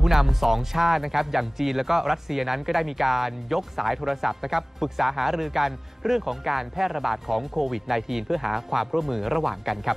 ผู้นำสองชาตินะครับอย่างจีนแล้วก็รัสเซียนั้นก็ได้มีการยกสายโทรศัพท์นะครับปรึกษาหารือกันเรื่องของการแพร่ระบาดของโควิด -19 เพื่อหาความร่วมมือระหว่างกันครับ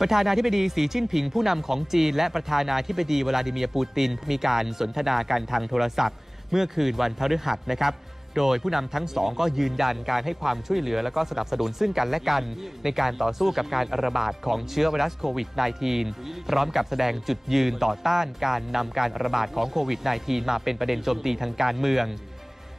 ประธานาธิบดีสีจิ้นผิงผู้นำของจีน และประธานาธิบดีวลาดิเมียร์ปูติน มีการสนทนากันทางโทรศัพท์ เมื่อคืนวันพฤหัสนะครับ โดยผู้นำทั้งสองก็ยืนยันการให้ความช่วยเหลือ และก็สนับสนุนซึ่งกันและกัน ในการต่อสู้กับการระบาดของเชื้อไวรัสโควิด -19 พร้อมกับแสดงจุดยืนต่อต้านการนำการระบาดของโควิด -19 มาเป็นประเด็นโจมตีทางการเมือง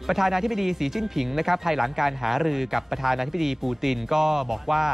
ประธานาธิบดีสีจิ้นผิงนะครับภายหลังการหารือกับประธานาธิบดีปูตินก็บอกว่า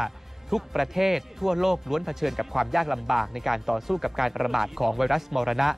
ทุกประเทศทั่วโลกล้วนเผชิญกับความยากลำบากในการต่อสู้กับการระบาดของไวรัสมรณะ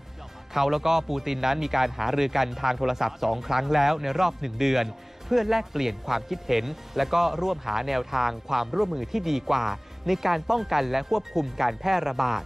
เขาแล้วก็ปูตินนั้นมีการหารือกันทางโทรศัพท์ 2 ครั้งแล้วในรอบ 1 เดือน เพื่อแลกเปลี่ยนความคิดเห็น และก็ร่วมหาแนวทางความร่วมมือที่ดีกว่า ในการป้องกันและควบคุมการแพร่ระบาด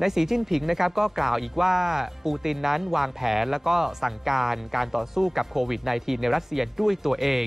ในสีจิ้นผิงนะครับก็กล่าวอีกว่าปูตินนั้นวางแผนแล้วก็สั่งการการต่อสู้กับโควิด -19 ในรัสเซียด้วยตัวเอง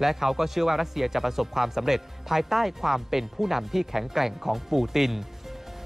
และเขาก็เชื่อว่ารัสเซียจะประสบความสำเร็จภายใต้ความเป็นผู้นำที่แข็งแกร่งของปูติน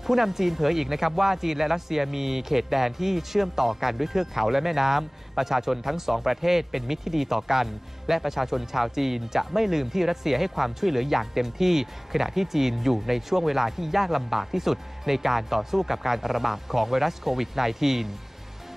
ผู้นำจีนเผยอีกนะครับว่าจีนและรัสเซียมีเขตแดนที่เชื่อมต่อกันด้วยเทือกเขาและแม่น้ำประชาชนทั้งสองประเทศเป็นมิตรที่ดีต่อกัน และประชาชนชาวจีนจะไม่ลืมที่รัสเซียให้ความช่วยเหลืออย่างเต็มที่ ขณะที่จีนอยู่ในช่วงเวลาที่ยากลำบากที่สุด ในการต่อสู้กับการระบาดของไวรัสโควิด -19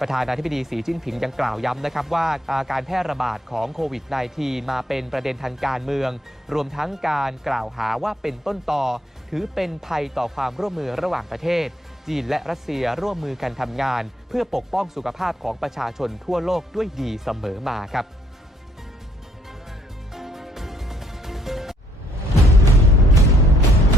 ประธานาธิบดีสีจิ้นผิงยังกล่าวย้ำนะครับว่าการแพร่ระบาดของโควิด -19 มาเป็นประเด็นทางการเมือง รวมทั้งการกล่าวหาว่าเป็นต้นต่อ ถือเป็นภัยต่อความร่วมมือระหว่างประเทศ จีนและรัสเซียร่วมมือกันทำงาน เพื่อปกป้องสุขภาพของประชาชนทั่วโลกด้วยดีเสมอมาครับ